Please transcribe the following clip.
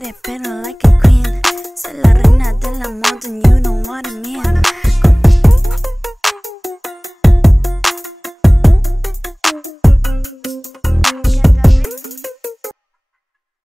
body better like a queen. Soy la reina de la moda and you know what I mean.